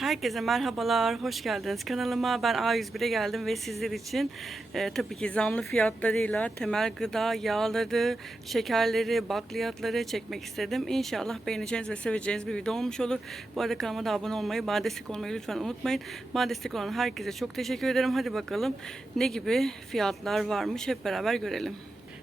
Herkese merhabalar, hoş geldiniz kanalıma. Ben A101'e geldim ve sizler için e, tabii ki zamlı fiyatlarıyla temel gıda, yağları, şekerleri, bakliyatları çekmek istedim. İnşallah beğeneceğiniz ve seveceğiniz bir video olmuş olur. Bu arada kanalıma da abone olmayı, bana destek olmayı lütfen unutmayın. Bana destek olan herkese çok teşekkür ederim. Hadi bakalım ne gibi fiyatlar varmış hep beraber görelim.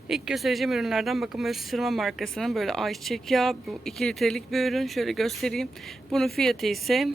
İlk göstereceğim ürünlerden bakın böyle sırma markasının böyle ayçiçek yağı. Bu 2 litrelik bir ürün. Şöyle göstereyim. Bunun fiyatı ise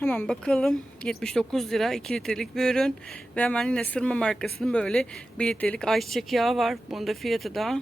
Hemen bakalım. 79 lira 2 litrelik bir ürün. Ve hemen yine Sırma markasının böyle 1 litrelik ayçiçek yağı var. Bunun da fiyatı da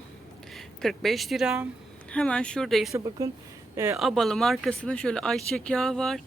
45 lira. Hemen şurada ise bakın e, Abalı markasının şöyle ayçiçek yağı var.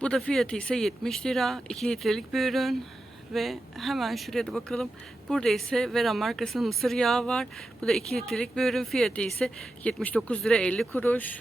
Bu da fiyatı ise 70 lira. 2 litrelik bir ürün. Ve hemen şuraya da bakalım. Burada ise Vera markasının mısır yağı var. Bu da 2 litrelik bir ürün. Fiyatı ise 79 lira 50 kuruş.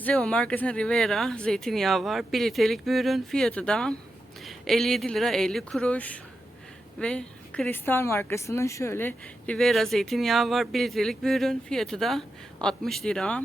Zeo markasının Rivera zeytinyağı var. 1 litrelik bir ürün. Fiyatı da 57 lira 50 kuruş. Ve Kristal markasının şöyle Rivera zeytinyağı var. 1 litrelik bir ürün. Fiyatı da 60 lira.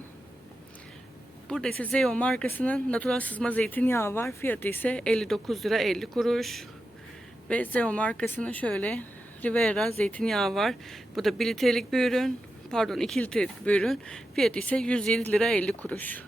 Burada ise Zeo markasının natural sızma zeytinyağı var. Fiyatı ise 59 lira 50 kuruş. Ve Zeo markasının şöyle Rivera zeytinyağı var. Bu da 1 litrelik bir ürün. Pardon 2 litrelik bir ürün. Fiyatı ise 107 lira 50 kuruş.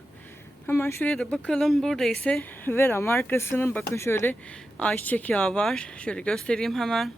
Hemen şuraya da bakalım. Burada ise Vera markasının bakın şöyle ayçiçek yağı var. Şöyle göstereyim hemen.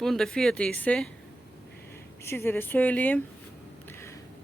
Bunun da fiyatı ise sizlere söyleyeyim.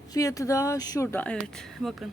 Fiyatı da şurada. Evet bakın.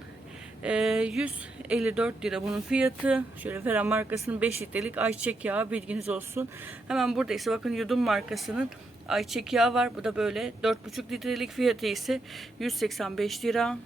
Ee, 154 lira bunun fiyatı. Şöyle Vera markasının 5 litrelik ayçiçek yağı bilginiz olsun. Hemen burada ise bakın Yudum markasının ayçiçek yağı var. Bu da böyle 4,5 litrelik fiyatı ise 185 lira.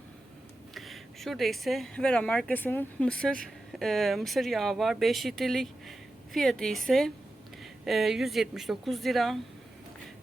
Şurada ise Vera markasının mısır e, mısır yağı var. 5 litrelik. Fiyatı ise e, 179 lira.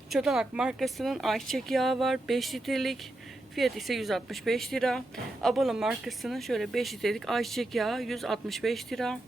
Çodanak markasının ayçiçek yağı var. 5 litrelik. Fiyatı ise 165 lira. Abala markasının şöyle 5 litrelik ayçiçek yağı 165 lira.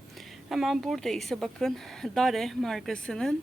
Hemen burada ise bakın Dare markasının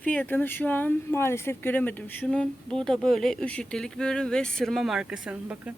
fiyatını şu an maalesef göremedim. Şunun bu da böyle 3 litrelik bir ürün ve sırma markasının bakın.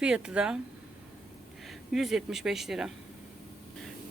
Fiyatı da 175 lira.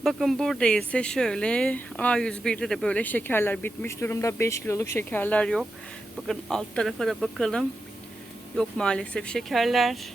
Bakın burada ise şöyle A101'de de böyle şekerler bitmiş durumda. 5 kiloluk şekerler yok. Bakın alt tarafa da bakalım. Yok maalesef şekerler.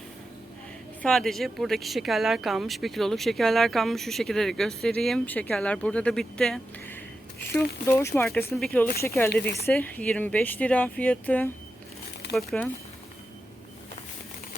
Sadece buradaki şekerler kalmış. 1 kiloluk şekerler kalmış. Şu şekilde göstereyim. Şekerler burada da bitti. Şu Doğuş markasının 1 kiloluk şekerleri ise 25 lira fiyatı. Bakın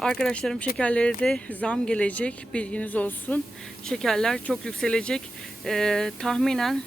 Arkadaşlarım şekerlere de zam gelecek bilginiz olsun. Şekerler çok yükselecek. Ee, tahminen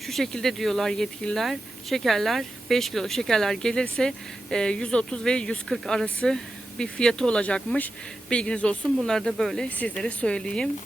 şu şekilde diyorlar yetkililer. Şekerler 5 kilo şekerler gelirse e, 130 ve 140 arası bir fiyatı olacakmış. Bilginiz olsun. Bunları da böyle sizlere söyleyeyim.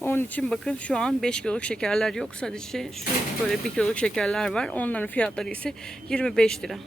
Onun için bakın şu an 5 kiloluk şekerler yok. Sadece şu böyle 1 kiloluk şekerler var. Onların fiyatları ise 25 lira.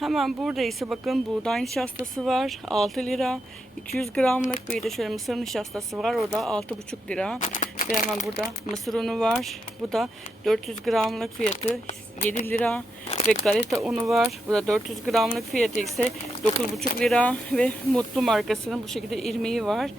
Hemen burada ise bakın buğday nişastası var 6 lira 200 gramlık bir de şöyle mısır nişastası var o da 6,5 lira. Ve hemen burada mısır unu var bu da 400 gramlık fiyatı 7 lira ve galeta unu var bu da 400 gramlık fiyatı ise 9,5 lira ve mutlu markasının bu şekilde irmiği var.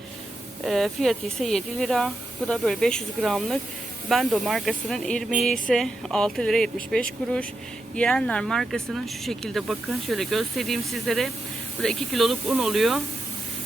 E, fiyatı ise 7 lira bu da böyle 500 gramlık Bendo markasının irmiği ise 6 lira 75 kuruş. Yeğenler markasının şu şekilde bakın şöyle göstereyim sizlere. Burada 2 kiloluk un oluyor.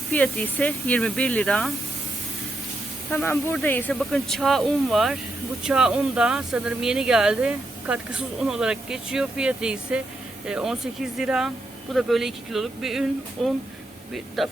Fiyatı ise 21 lira. Hemen burada ise bakın çağ un var. Bu çağ un da sanırım yeni geldi. Katkısız un olarak geçiyor. Fiyatı ise 18 lira. Bu da böyle 2 kiloluk bir un. un.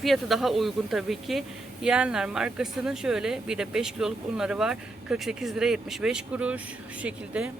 Fiyatı daha uygun tabii ki. Yeğenler markasının şöyle bir de 5 kiloluk unları var. 48 lira 75 kuruş şu şekilde.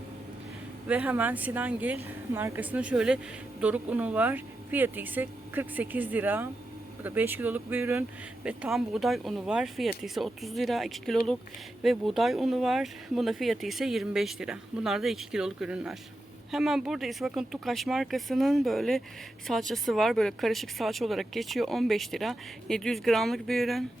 Ve hemen Sinangil markasının şöyle doruk unu var. Fiyatı ise 48 lira. Bu da 5 kiloluk bir ürün ve tam buğday unu var. Fiyatı ise 30 lira 2 kiloluk ve buğday unu var. Bunda fiyatı ise 25 lira. Bunlar da 2 kiloluk ürünler. Hemen buradayız. Bakın Tukaş markasının böyle salçası var. Böyle karışık salça olarak geçiyor. 15 lira. 700 gramlık bir ürün.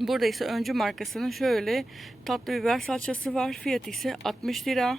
Burada ise Öncü markasının şöyle tatlı biber salçası var. Fiyatı ise 60 lira.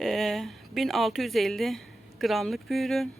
Ee, 1650 gramlık bir ürün.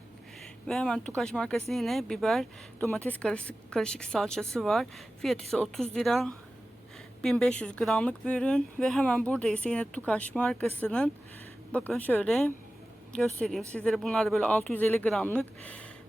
Ve hemen Tukaş markasının yine biber, domates karışık, karışık salçası var. Fiyatı ise 30 lira. 1500 gramlık bir ürün. Ve hemen burada ise yine Tukaş markasının bakın şöyle göstereyim sizlere. Bunlar da böyle 650 gramlık.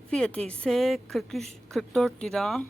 Fiyatı ise 43 44 lira.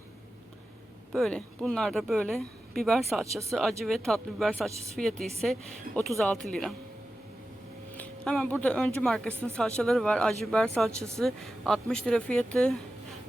Böyle. Bunlar da böyle biber salçası, acı ve tatlı biber salçası fiyatı ise 36 lira. Hemen burada öncü markasının salçaları var. Acı biber salçası 60 lira fiyatı.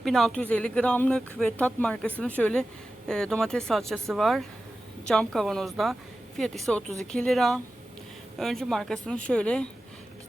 1650 gramlık ve tat markasının şöyle e, domates salçası var. Cam kavanozda. Fiyatı ise 32 lira. Öncü markasının şöyle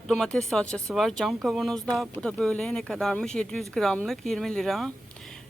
domates salçası var. Cam kavanozda. Bu da böyle ne kadarmış? 700 gramlık 20 lira.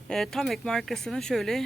E, Tamek markasının şöyle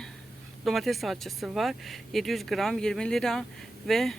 domates salçası var. 700 gram 20 lira ve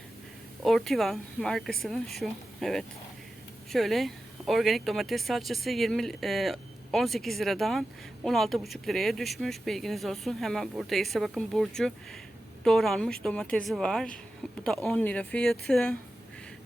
Ortival markasının şu evet şöyle organik domates salçası 20 e, 18 liradan 16,5 liraya düşmüş. Bilginiz olsun. Hemen burada ise bakın burcu doğranmış domatesi var. Bu da 10 lira fiyatı.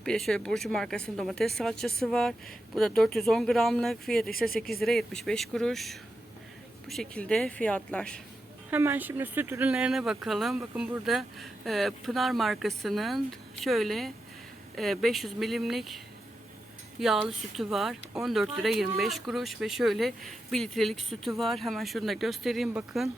Bir de şöyle Burcu markasının domates salçası var. Bu da 410 gramlık. Fiyatı ise 8 lira 75 kuruş. Bu şekilde fiyatlar. Hemen şimdi süt ürünlerine bakalım. Bakın burada e, Pınar markasının şöyle e, 500 milimlik yağlı sütü var. 14 lira 25 kuruş ve şöyle 1 litrelik sütü var. Hemen şunu da göstereyim bakın.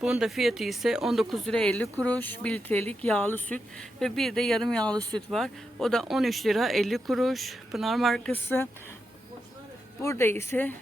Bunun da fiyatı ise 19 lira 50 kuruş. 1 litrelik yağlı süt ve bir de yarım yağlı süt var. O da 13 lira 50 kuruş. Pınar markası. Burada ise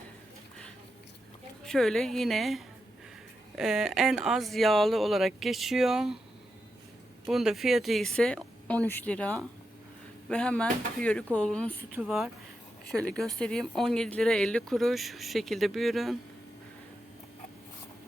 şöyle yine ee, en az yağlı olarak geçiyor. Bunun da fiyatı ise 13 lira. Ve hemen Fiyorikoğlu'nun sütü var. Şöyle göstereyim. 17 lira 50 kuruş. Şu şekilde bir ürün.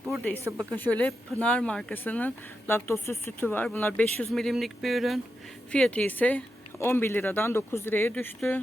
Burada ise bakın şöyle Pınar markasının laktozsuz sütü var. Bunlar 500 milimlik bir ürün. Fiyatı ise 11 liradan 9 liraya düştü.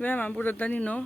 Ve hemen burada Danino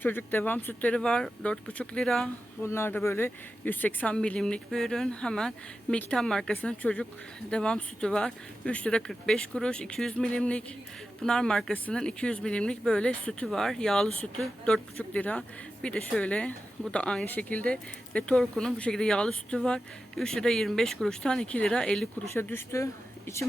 Çocuk devam sütleri var 4,5 lira. Bunlar da böyle 180 milimlik bir ürün. Hemen Milten markasının çocuk devam sütü var. 3 lira 45 kuruş 200 milimlik. Pınar markasının 200 milimlik böyle sütü var. Yağlı sütü 4,5 lira. Bir de şöyle bu da aynı şekilde ve Torku'nun bu şekilde yağlı sütü var. 3 lira 25 kuruştan 2 lira 50 kuruşa düştü. İçin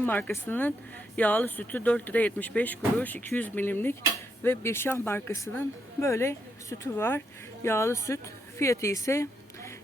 markasının yağlı sütü 4 lira 75 kuruş 200 milimlik ve bir şah markasının böyle sütü var. Yağlı süt. Fiyatı ise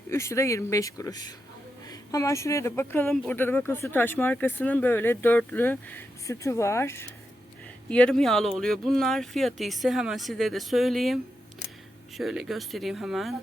3 lira 25 kuruş. Hemen şuraya da bakalım. Burada da bakın Sütaş markasının böyle dörtlü sütü var. Yarım yağlı oluyor bunlar. Fiyatı ise hemen size de söyleyeyim. Şöyle göstereyim hemen.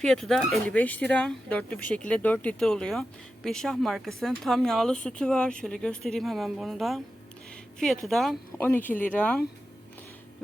Fiyatı da 55 lira. Dörtlü bir şekilde 4 litre oluyor. Bir şah markasının tam yağlı sütü var. Şöyle göstereyim hemen bunu da. Fiyatı da 12 lira.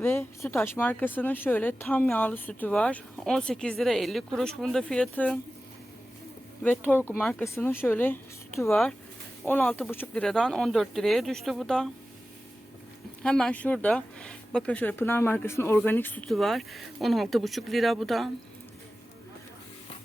Ve Sütaş markasının şöyle tam yağlı sütü var. 18 lira 50 kuruş bunda fiyatı. Ve Torku markasının şöyle sütü var. 16,5 liradan 14 liraya düştü bu da. Hemen şurada bakın şöyle Pınar markasının organik sütü var. 16,5 lira bu da.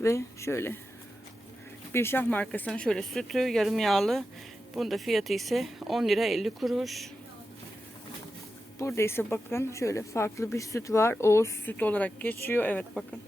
Ve şöyle bir şah markasının şöyle sütü yarım yağlı. Bunda fiyatı ise 10 lira 50 kuruş. Burada ise bakın şöyle farklı bir süt var. Oğuz süt olarak geçiyor. Evet bakın.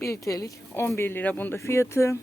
1 litrelik 11 lira bunda fiyatı.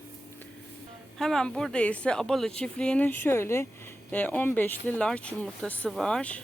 Hemen burada ise Abalı çiftliğinin şöyle 15'li e, large yumurtası var.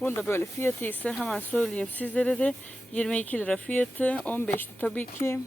Bunda böyle fiyatı ise hemen söyleyeyim sizlere de 22 lira fiyatı. 15'li tabii ki.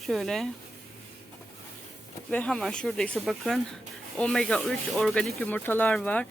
Şöyle. Ve hemen şurada ise bakın omega 3 organik yumurtalar var.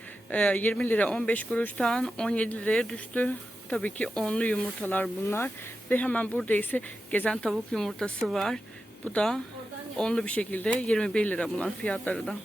20 ee, lira 15 kuruştan 17 liraya düştü. Tabii ki onlu yumurtalar bunlar. Ve hemen burada ise gezen tavuk yumurtası var. Bu da onlu bir şekilde 21 lira bunların fiyatları da.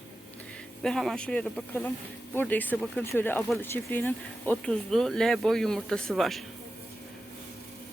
Ve hemen şuraya da bakalım. Burada ise bakın şöyle Abalı çiftliğinin 30'lu L boy yumurtası var.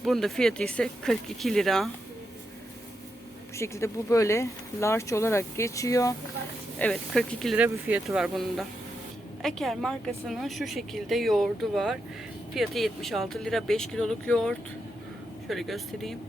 Bunun da fiyatı ise 42 lira. Bu şekilde bu böyle large olarak geçiyor. Evet 42 lira bir fiyatı var bunun da. Eker markasının şu şekilde yoğurdu var. Fiyatı 76 lira 5 kiloluk yoğurt. Şöyle göstereyim.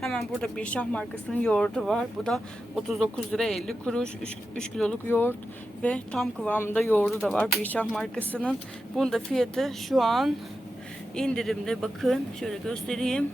Hemen burada bir şah markasının yoğurdu var. Bu da 39 lira 50 kuruş. 3, 3 kiloluk yoğurt ve tam kıvamında yoğurdu da var. Bir şah markasının. Bunun da fiyatı şu an indirimde bakın şöyle göstereyim.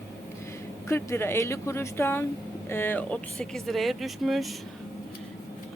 40 lira 50 kuruştan e, 38 liraya düşmüş.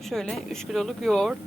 Şöyle 3 kiloluk yoğurt.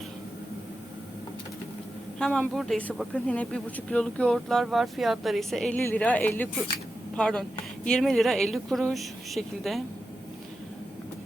Hemen burada ise bakın yine 1,5 kiloluk yoğurtlar var. Fiyatları ise 50 lira 50 kur- pardon 20 lira 50 kuruş şu şekilde.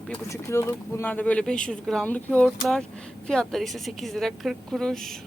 1,5 kiloluk bunlar da böyle 500 gramlık yoğurtlar. Fiyatları ise 8 lira 40 kuruş.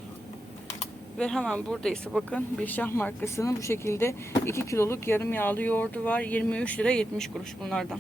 Ve hemen burada ise bakın bir şah markasının bu şekilde 2 kiloluk yarım yağlı yoğurdu var. 23 lira 70 kuruş bunlardan.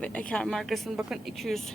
Ve Eker markasının bakın 200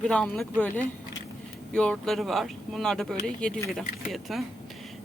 gramlık böyle yoğurtları var. Bunlar da böyle 7 lira fiyatı.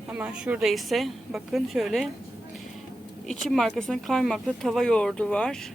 Hemen şurada ise bakın şöyle İçim markasının kaymaklı tava yoğurdu var.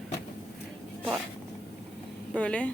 Böyle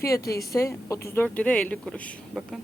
fiyatı ise 34 lira 50 kuruş. Bakın.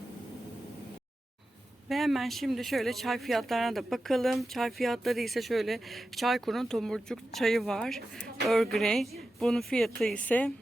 Ve hemen şimdi şöyle çay fiyatlarına da bakalım. Çay fiyatları ise şöyle Çaykur'un tomurcuk çayı var. Earl Grey. Bunun fiyatı ise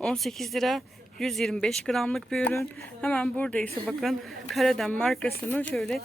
18 lira 125 gramlık bir ürün. Hemen burada ise bakın Karadem markasının şöyle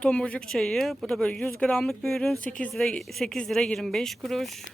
tomurcuk çayı. Bu da böyle 100 gramlık bir ürün. 8 lira 8 lira 25 kuruş.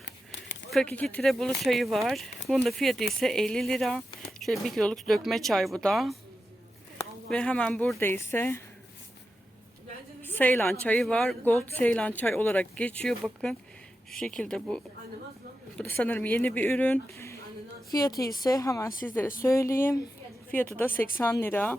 42 trebulu çayı var. Bunun da fiyatı ise 50 lira. Şöyle 1 kiloluk dökme çay bu da. Ve hemen burada ise Seylan çayı var. Gold Seylan çay olarak geçiyor. Bakın şu şekilde bu. Bu da sanırım yeni bir ürün. Fiyatı ise hemen sizlere söyleyeyim. Fiyatı da 80 lira.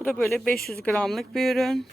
Bu da böyle 500 gramlık bir ürün.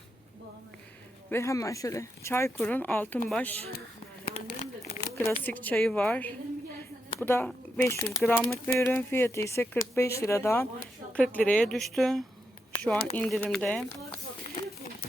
Ve hemen şöyle Çaykur'un Altınbaş klasik çayı var. Bu da 500 gramlık bir ürün. Fiyatı ise 45 liradan 40 liraya düştü. Şu an indirimde.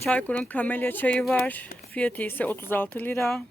Çaykur'un kamelya çayı var. Fiyatı ise 36 lira.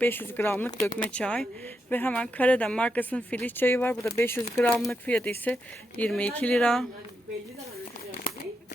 500 gramlık dökme çay. Ve hemen Karadem markasının filiz çayı var. Bu da 500 gramlık fiyatı ise 22 lira.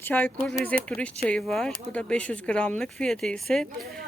Çaykur Rize Turist çayı var. Bu da 500 gramlık fiyatı ise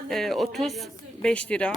e, 35 lira.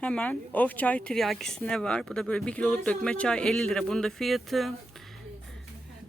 Hemen of çay tiryakisine var. Bu da böyle 1 kiloluk dökme çay 50 lira. Bunun da fiyatı.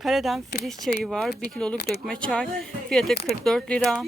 Karadem filiz çayı var. 1 kiloluk dökme çay. Fiyatı 44 lira.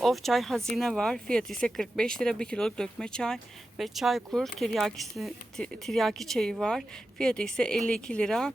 Of çay hazine var. Fiyatı ise 45 lira. 1 kiloluk dökme çay. Ve çaykur tiryakisi, ti- tiryaki çayı var. Fiyatı ise 52 lira.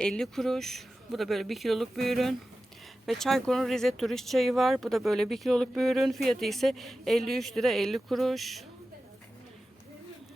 50 kuruş. Bu da böyle 1 kiloluk bir ürün. Ve Çaykur'un Rize turist çayı var. Bu da böyle 1 kiloluk bir ürün. Fiyatı ise 53 lira 50 kuruş.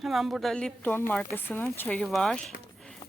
Hemen burada Lipton markasının çayı var.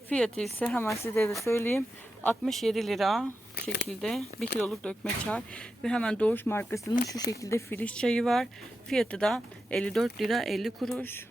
Fiyatı ise hemen size de söyleyeyim. 67 lira şekilde 1 kiloluk dökme çay. Ve hemen Doğuş markasının şu şekilde filiz çayı var. Fiyatı da 54 lira 50 kuruş.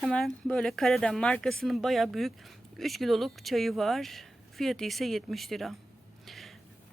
Hemen böyle Karadem markasının baya büyük 3 kiloluk çayı var. Fiyatı ise 70 lira.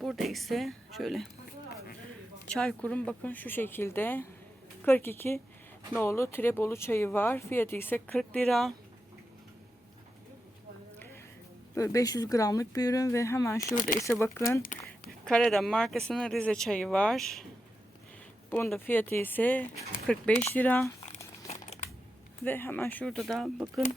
Burada ise şöyle Çaykur'un bakın şu şekilde 42 nolu Trebolu çayı var. Fiyatı ise 40 lira. Böyle 500 gramlık bir ürün ve hemen şurada ise bakın Karadem markasının Rize çayı var. Bunun da fiyatı ise 45 lira. Ve hemen şurada da bakın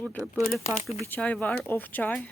burada böyle farklı bir çay var. Of çay.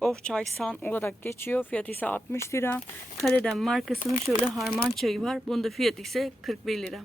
Of çay san olarak geçiyor. Fiyatı ise 60 lira. Kaledem markasının şöyle harman çayı var. Bunun da fiyatı ise 41 lira.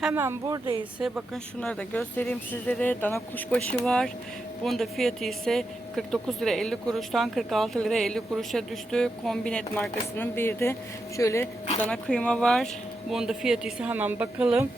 Hemen burada ise bakın şunları da göstereyim sizlere. Dana kuşbaşı var. Bunun da fiyatı ise 49 lira 50 kuruştan 46 lira 50 kuruşa düştü. Kombinet markasının bir de şöyle dana kıyma var. Bunun da fiyatı ise hemen bakalım.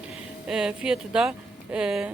Ee, fiyatı da e,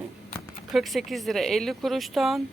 48 lira 50 kuruştan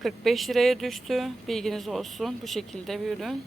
45 liraya düştü. Bilginiz olsun. Bu şekilde bir ürün.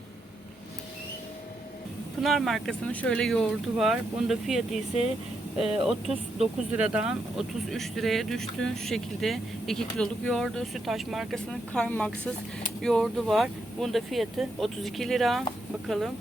Pınar markasının şöyle yoğurdu var. Bunda fiyatı ise e, 39 liradan 33 liraya düştü. Şu şekilde 2 kiloluk yoğurdu. Sütaş markasının kaymaksız yoğurdu var. Bunda fiyatı 32 lira. Bakalım.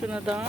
Şuna da.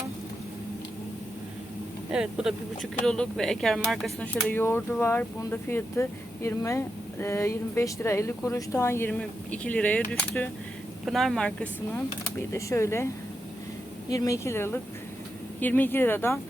Evet bu da 1,5 kiloluk ve Eker markasının şöyle yoğurdu var. Bunda fiyatı 20 e, 25 lira 50 kuruştan 22 liraya düştü. Pınar markasının bir de şöyle 22 liralık 22 liradan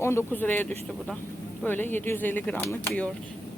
19 liraya düştü bu da. Böyle 750 gramlık bir yoğurt.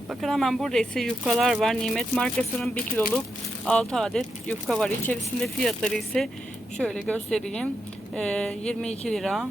Bakın hemen burada ise yufkalar var. Nimet markasının 1 kiloluk 6 adet yufka var. İçerisinde fiyatları ise şöyle göstereyim. Ee, 22 lira.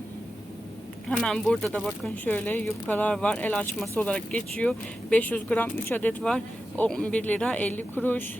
Hemen burada da bakın şöyle yufkalar var. El açması olarak geçiyor. 500 gram 3 adet var. 11 lira 50 kuruş.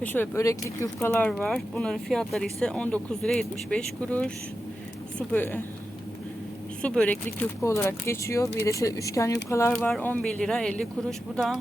Ve şöyle böreklik yufkalar var. Bunların fiyatları ise 19 lira 75 kuruş. Su, bö su böreklik yufka olarak geçiyor. Bir de şöyle üçgen yufkalar var. 11 lira 50 kuruş. Bu da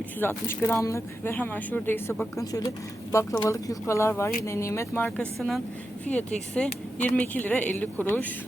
360 gramlık ve hemen şurada ise bakın şöyle baklavalık yufkalar var. Yine Nimet markasının fiyatı ise 22 lira 50 kuruş.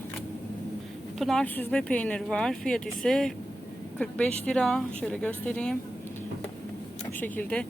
Pınar süzme peynir var. Fiyat ise 45 lira. Şöyle göstereyim. Bu şekilde.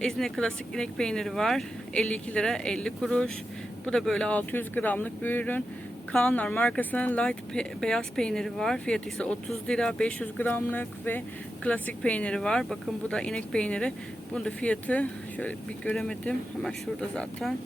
Ezine klasik inek peyniri var. 52 lira 50 kuruş. Bu da böyle 600 gramlık bir ürün. Kaanlar markasının light pe- beyaz peyniri var. Fiyatı ise 30 lira 500 gramlık ve klasik peyniri var. Bakın bu da inek peyniri. Bunun da fiyatı şöyle bir göremedim. Hemen şurada zaten.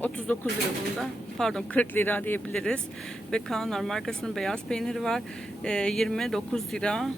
39 lira bunda. Pardon 40 lira diyebiliriz. Ve Kaanlar markasının beyaz peyniri var. Ee, 29 lira.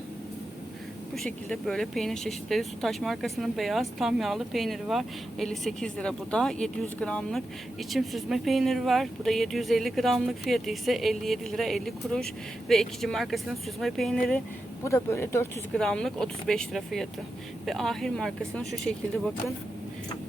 Bu şekilde böyle peynir çeşitleri. Sutaş markasının beyaz tam yağlı peyniri var. 58 lira bu da. 700 gramlık. İçim süzme peyniri var. Bu da 750 gramlık. Fiyatı ise 57 lira 50 kuruş. Ve ekici markasının süzme peyniri. Bu da böyle 400 gramlık 35 lira fiyatı. Ve ahir markasının şu şekilde bakın.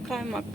Kaymak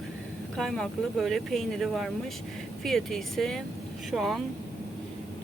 kaymaklı böyle peyniri varmış. Fiyatı ise şu an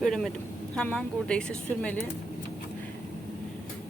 göremedim. Hemen burada ise sürmeli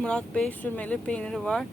Murat Bey sürmeli peyniri var.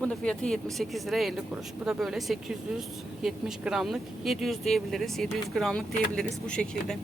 Bunda fiyatı 78 lira 50 kuruş. Bu da böyle 870 gramlık. 700 diyebiliriz. 700 gramlık diyebiliriz bu şekilde.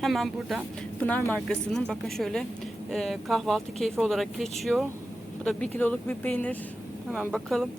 Hemen burada Pınar markasının bakın şöyle e, kahvaltı keyfi olarak geçiyor. Bu da 1 kiloluk bir peynir. Hemen bakalım.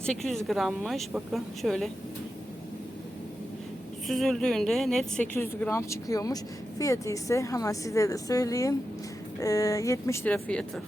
800 grammış. Bakın şöyle süzüldüğünde net 800 gram çıkıyormuş. Fiyatı ise hemen size de söyleyeyim. e, 70 lira fiyatı.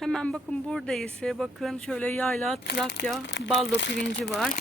Hemen bakın burada ise bakın şöyle yayla Trakya baldo pirinci var.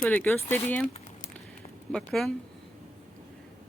Şöyle göstereyim. Bakın.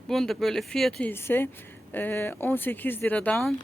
Bunun da böyle fiyatı ise e, 18 liradan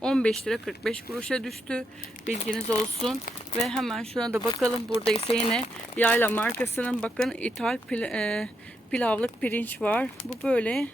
15 lira 45 kuruşa düştü. Bilginiz olsun. Ve hemen şuna da bakalım. Burada ise yine Yayla markasının bakın ithal pil, e, pilavlık pirinç var. Bu böyle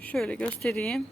şöyle göstereyim.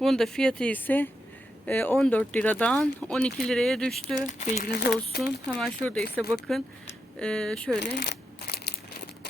Bunun da fiyatı ise e, 14 liradan 12 liraya düştü. Bilginiz olsun. Hemen şurada ise bakın e, şöyle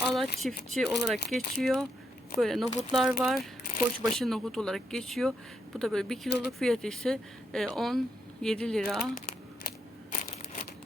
Ala çiftçi olarak geçiyor. Böyle nohutlar var. Koçbaşı nohut olarak geçiyor. Bu da böyle 1 kiloluk fiyatı ise e, 17 lira.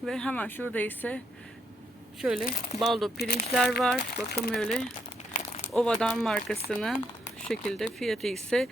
Ve hemen şurada ise şöyle baldo pirinçler var. Bakın böyle Ovadan markasının şekilde fiyatı ise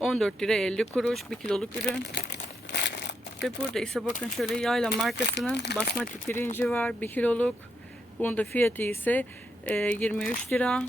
14 lira 50 kuruş 1 kiloluk ürün. Ve burada ise bakın şöyle Yayla markasının basmati pirinci var 1 kiloluk. Bunun da fiyatı ise e, 23 lira.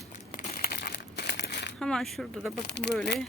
Hemen şurada da bakın böyle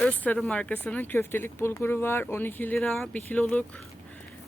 Özsarı markasının köftelik bulguru var 12 lira 1 kiloluk.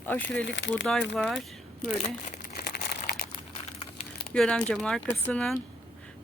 Aşurelik buğday var böyle. Yöremce markasının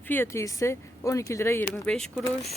fiyatı ise 12 lira 25 kuruş.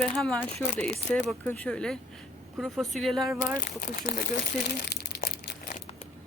Ve hemen şurada ise bakın şöyle kuru fasulyeler var. Bakın şunu da göstereyim.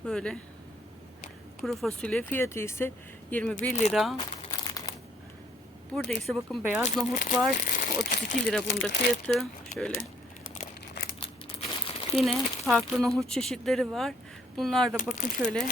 Böyle kuru fasulye fiyatı ise 21 lira. Burada ise bakın beyaz nohut var. 32 lira bunda fiyatı. Şöyle. Yine farklı nohut çeşitleri var. Bunlar da bakın şöyle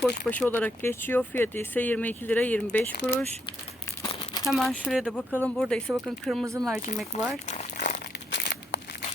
koçbaşı olarak geçiyor. Fiyatı ise 22 lira 25 kuruş. Hemen şuraya da bakalım. Burada ise bakın kırmızı mercimek var.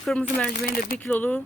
Kırmızı mercimeğin de 1 kilolu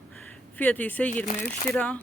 fiyatı ise 23 lira.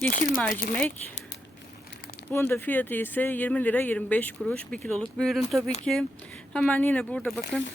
Yeşil mercimek. Bunun da fiyatı ise 20 lira 25 kuruş. 1 kiloluk bir ürün tabii ki. Hemen yine burada bakın.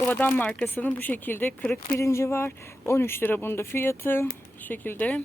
Ovadan markasının bu şekilde kırık pirinci var. 13 lira bunun da fiyatı. Bu şekilde.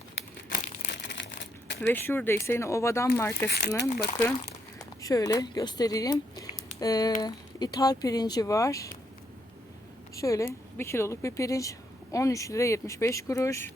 Ve şurada ise yine Ovadan markasının bakın şöyle göstereyim. Ee, ithal pirinci var. Şöyle 1 kiloluk bir pirinç 13 lira 75 kuruş.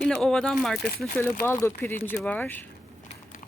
Yine Ovadan markasının şöyle baldo pirinci var.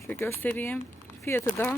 Şöyle göstereyim. Fiyatı da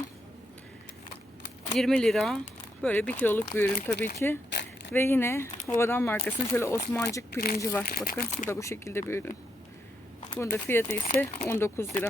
20 lira. Böyle 1 kiloluk bir ürün tabii ki. Ve yine Ovadan markasının şöyle Osmancık pirinci var. Bakın bu da bu şekilde bir ürün. Bunun da fiyatı ise 19 lira.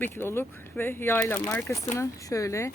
1 kiloluk ve Yayla markasının şöyle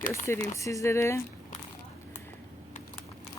göstereyim sizlere.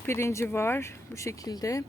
Pirinci var bu şekilde.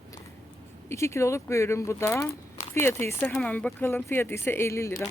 2 kiloluk bir ürün bu da. Fiyatı ise hemen bakalım. Fiyatı ise 50 lira.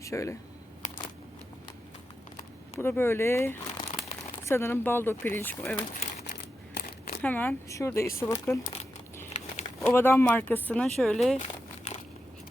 Şöyle. Bu da böyle sanırım baldo pirinç bu. Evet. Hemen şurada ise bakın. Ovadan markasının şöyle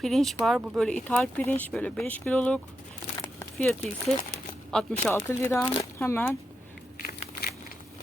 pirinç var. Bu böyle ithal pirinç. Böyle 5 kiloluk. Fiyatı ise 66 lira. Hemen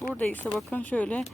burada ise bakın şöyle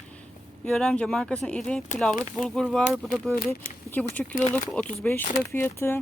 Yöremce markasının iri pilavlık bulgur var. Bu da böyle 2,5 kiloluk 35 lira fiyatı.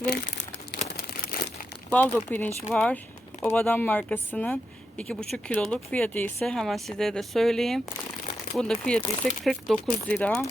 Ve baldo pirinç var. Ovadan markasının 2,5 kiloluk fiyatı ise hemen sizlere de söyleyeyim. Bunda fiyatı ise 49 lira.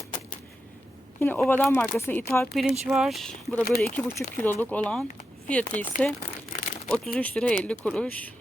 Yine Ovadan markasının ithal pirinç var. Bu da böyle 2,5 kiloluk olan. Fiyatı ise 33 lira 50 kuruş.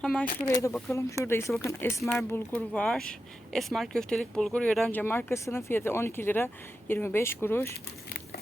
Hemen şuraya da bakalım. Şurada ise bakın esmer bulgur var. Esmer köftelik bulgur. Yöremce markasının fiyatı 12 lira 25 kuruş.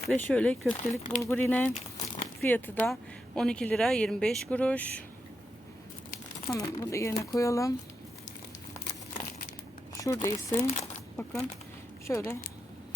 Ve şöyle köftelik bulgur yine fiyatı da 12 lira 25 kuruş. Hemen bunu da yerine koyalım. Şurada ise bakın şöyle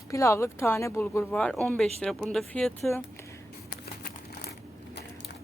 pilavlık tane bulgur var. 15 lira bunda fiyatı.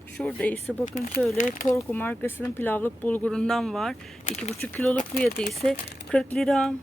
Şurada ise bakın şöyle Torku markasının pilavlık bulgurundan var. 2,5 kiloluk fiyatı ise 40 lira.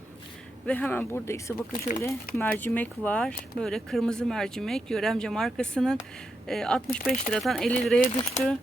Ve hemen burada ise bakın şöyle mercimek var. Böyle kırmızı mercimek. Yöremce markasının e, 65 liradan 50 liraya düştü.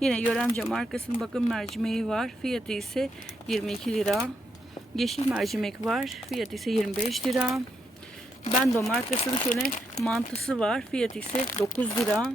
Yine Yöremce markasının bakın mercimeği var. Fiyatı ise 22 lira. Yeşil mercimek var. Fiyatı ise 25 lira. Bendo markasının şöyle mantısı var. Fiyatı ise 9 lira.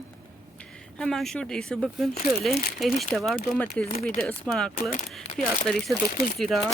Hemen şurada ise bakın şöyle erişte var. Domatesli bir de ıspanaklı. Fiyatları ise 9 lira.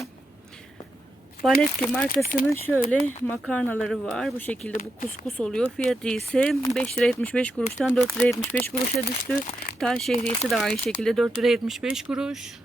Vanetti markasının şöyle makarnaları var. Bu şekilde bu kuskus oluyor. Fiyatı ise 5 lira 75 kuruştan 4 lira 75 kuruşa düştü. Tel şehriyesi de aynı şekilde 4 lira 75 kuruş.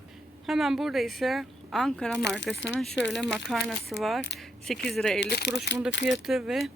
Hemen burada ise Ankara markasının şöyle makarnası var. 8 lira 50 kuruş bunda fiyatı ve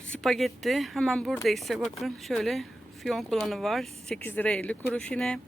spagetti. Hemen burada ise bakın şöyle fiyonk olanı var. 8 lira 50 kuruş yine.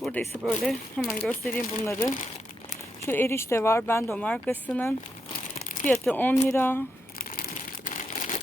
Burada ise böyle hemen göstereyim bunları. Şu erişte var. Bendo markasının. Fiyatı 10 lira.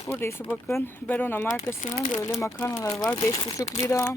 Burada ise bakın Berona markasının böyle makarnalar var. 5,5 lira.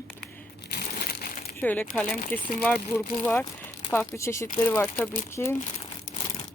Şöyle kalem kesim var. Burgu var. Farklı çeşitleri var tabii ki.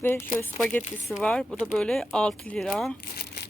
Ve şöyle spagettisi var. Bu da böyle 6 lira.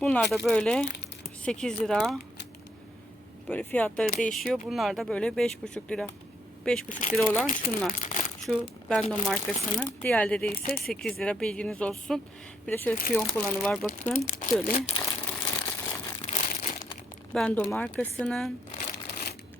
Bunlar da böyle 8 lira. Böyle fiyatları değişiyor. Bunlar da böyle 5,5 lira. 5,5 lira olan şunlar. Şu Bendo markasının. Diğerleri ise 8 lira. Bilginiz olsun. Bir de şöyle fiyonk olanı var. Bakın. Şöyle. Bendo markasının.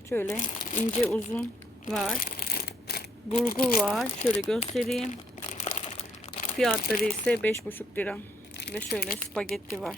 Şöyle ince uzun var. Burgu var. Şöyle göstereyim. Fiyatları ise 5,5 lira. Ve şöyle spagetti var.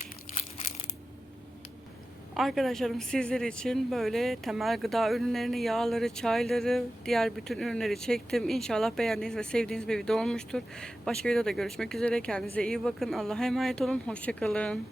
Arkadaşlarım sizler için böyle temel gıda ürünlerini, yağları, çayları, diğer bütün ürünleri çektim. İnşallah beğendiğiniz ve sevdiğiniz bir video olmuştur. Başka videoda görüşmek üzere. Kendinize iyi bakın. Allah'a emanet olun. Hoşçakalın.